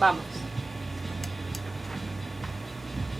Vamos.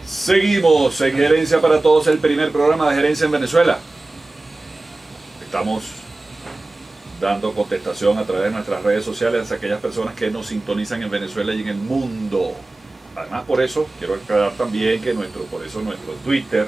Seguimos en Gerencia para Todos, el primer programa de gerencia en Venezuela. Estamos dando contestación a través de nuestras redes sociales a aquellas personas que nos sintonizan en Venezuela y en el mundo. Además, por eso quiero aclarar también que nuestro, por eso nuestro Twitter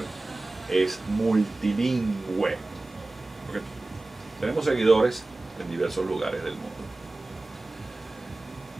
es multilingüe. Porque tenemos seguidores en diversos lugares del mundo.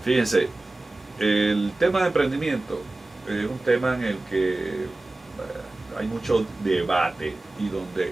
Fíjense, el tema de emprendimiento es un tema en el que eh, hay mucho debate y donde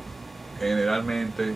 generalmente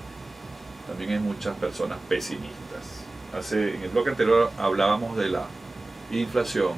también hay muchas personas pesimistas. Hace, en el bloque anterior hablábamos de la inflación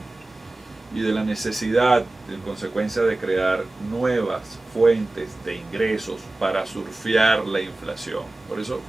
y de la necesidad, en consecuencia de crear nuevas fuentes de ingresos para surfear la inflación. Por eso,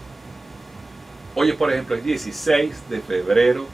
hoy, por ejemplo, es 16 de febrero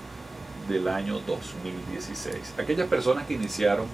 del año 2016. Aquellas personas que iniciaron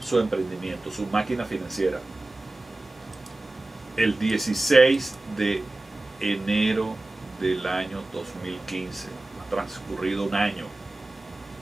su emprendimiento, su máquina financiera, el 16 de enero del año 2015, ha transcurrido un año.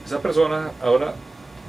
Esas personas ahora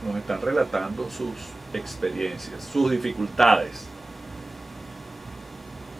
nos están relatando sus experiencias, sus dificultades,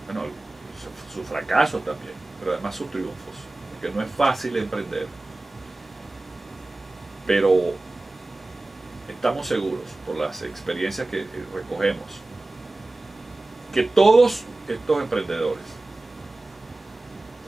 bueno, fracasos también, pero además sus triunfos, porque no es fácil emprender. Pero estamos seguros, por las experiencias que recogemos, que todos estos emprendedores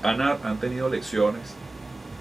han, han tenido lecciones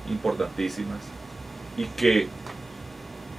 importantísimas y que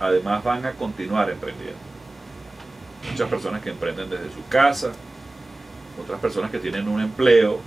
además van a continuar emprendiendo. Muchas personas que emprenden desde su casa, otras personas que tienen un empleo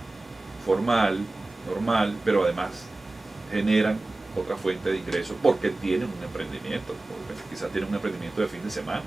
formal, normal, pero además generan otra fuente de ingresos porque tienen un emprendimiento, quizás tienen un emprendimiento de fin de semana.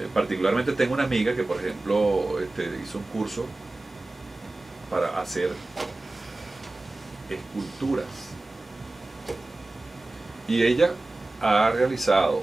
Eh, particularmente tengo una amiga que, por ejemplo, este, hizo un curso para hacer esculturas. Y ella ha realizado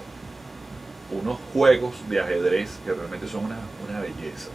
unos juegos de ajedrez que realmente son una belleza.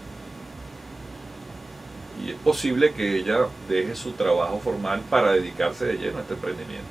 Y es posible que ella deje su trabajo formal para dedicarse de lleno a este emprendimiento,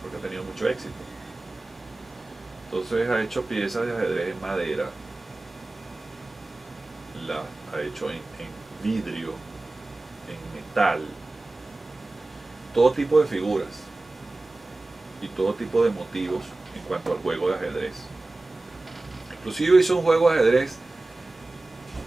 porque ha tenido mucho éxito. Entonces ha hecho piezas de ajedrez en madera, la ha hecho en, vidrio, en metal, todo tipo de figuras y todo tipo de motivos en cuanto al juego de ajedrez. Inclusive hizo un juego de ajedrez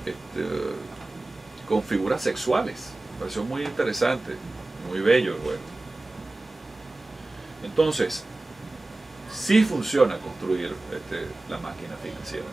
este, con figuras sexuales. Me pareció muy interesante, muy bello el juego. Entonces, sí funciona construir este, la máquina financiera.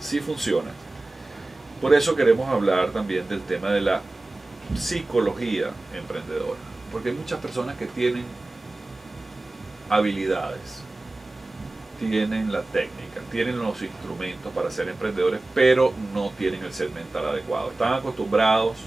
Sí funciona. Por eso queremos hablar también del tema de la psicología emprendedora. Porque hay muchas personas que tienen habilidades, tienen la técnica, tienen los instrumentos para ser emprendedores, pero no tienen el ser mental adecuado. Están acostumbrados,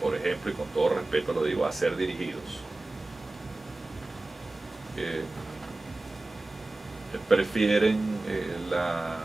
por ejemplo, y con todo respeto lo digo, a ser dirigidos. Eh, prefieren eh, la,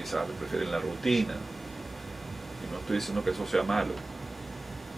quizás prefieren la rutina. Y no estoy diciendo que eso sea malo,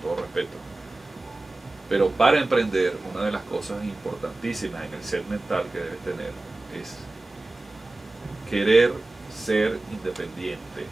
con todo respeto. Pero para emprender, una de las cosas importantísimas en el ser mental que debes tener es querer ser independiente,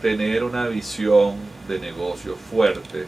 tener una visión de negocio fuerte.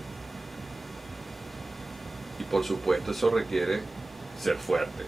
Y por supuesto eso requiere ser fuerte,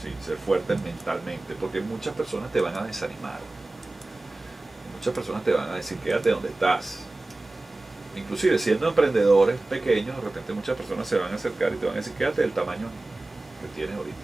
sí, ser fuerte mentalmente, porque muchas personas te van a desanimar, muchas personas te van a decir quédate donde estás, inclusive siendo emprendedores pequeños, de repente muchas personas se van a acercar y te van a decir, quédate del tamaño que tienes ahorita.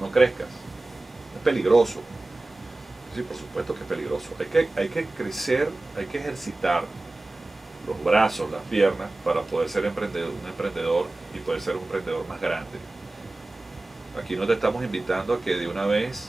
No crezcas. Es peligroso. Sí, por supuesto que es peligroso. Hay que, hay que crecer, hay que ejercitar los brazos, las piernas, para poder ser emprendedor, un emprendedor y poder ser un emprendedor más grande. Aquí no te estamos invitando a que de una vez,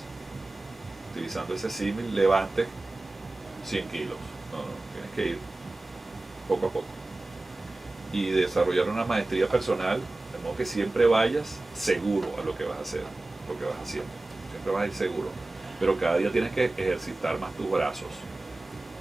utilizando ese símil, levantes 100 kilos. No, no, tienes que ir poco a poco. Y desarrollar una maestría personal, de modo que siempre vayas seguro a lo que vas a hacer, lo que vas haciendo. Siempre vas a ir seguro. Pero cada día tienes que ejercitar más tus brazos.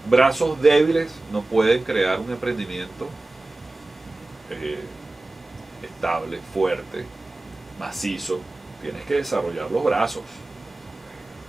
Brazos débiles no pueden crear un emprendimiento eh, estable, fuerte, macizo, tienes que desarrollar los brazos,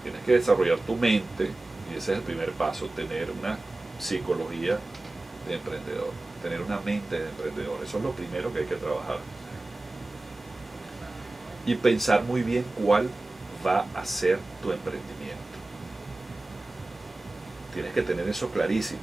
tienes que desarrollar tu mente, y ese es el primer paso, tener una psicología de emprendedor, tener una mente de emprendedor, eso es lo primero que hay que trabajar. Y pensar muy bien cuál va a ser tu emprendimiento. Tienes que tener eso clarísimo.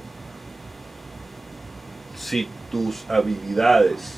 Si tus habilidades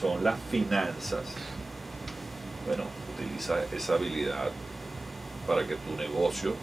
son las finanzas, bueno, utiliza esa habilidad para que tu negocio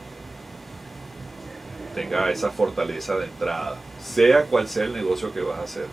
tenga esa fortaleza de entrada, sea cual sea el negocio que vas a hacer.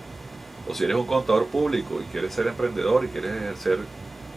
O si eres un contador público y quieres ser emprendedor y quieres ejercer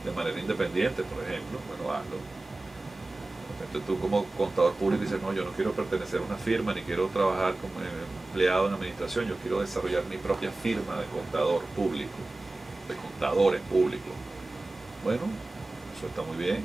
de manera independiente, por ejemplo, bueno, hazlo. Entonces tú como contador público dices, no, yo no quiero pertenecer a una firma ni quiero trabajar como empleado en administración, yo quiero desarrollar mi propia firma de contador público, de contadores públicos. Bueno, eso está muy bien.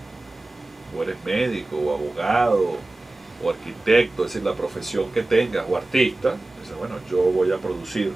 O eres médico o abogado o arquitecto, es decir, la profesión que tengas, o artista, dices, bueno, yo voy a producir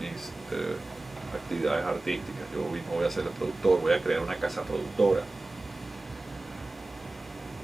mis eh, actividades artísticas, yo mismo voy a ser el productor, voy a crear una casa productora.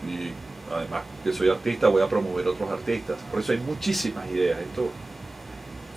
Y además que soy artista, voy a promover otros artistas. Por eso hay muchísimas ideas. Esto,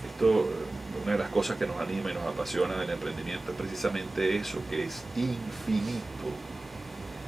esto, una de las cosas que nos anima y nos apasiona del emprendimiento es precisamente eso, que es infinito.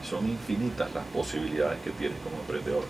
Son infinitas las posibilidades que tienes como emprendedor.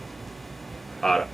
Ahora,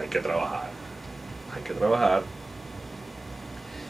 hay que trabajar. Hay que trabajar.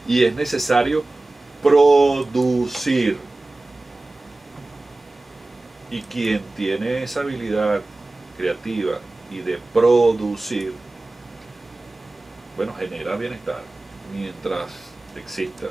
Y es necesario producir. Y quien tiene esa habilidad creativa y de producir, bueno, genera bienestar. Mientras exista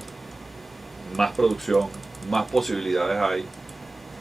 más producción, más posibilidades hay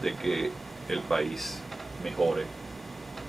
de que el país mejore,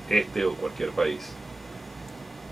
este o cualquier país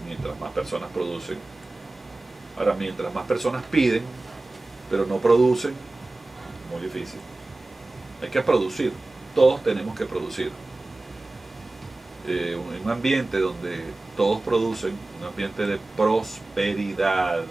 mientras más personas producen. Ahora, mientras más personas piden, pero no producen, muy difícil. Hay que producir, todos tenemos que producir. Eh, un ambiente donde todos producen, un ambiente de prosperidad,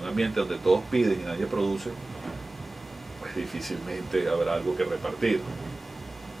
un ambiente donde todos piden y nadie produce, pues difícilmente habrá algo que repartir.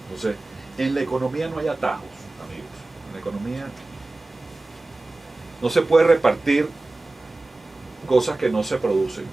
Entonces, en la economía no hay atajos, amigos. En la economía no se puede repartir cosas que no se producen.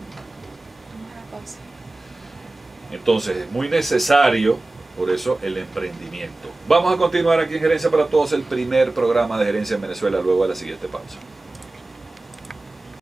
Entonces es muy necesario, por eso, el emprendimiento. Vamos a continuar aquí en Gerencia para Todos, el primer programa de gerencia en Venezuela, luego de la siguiente pausa.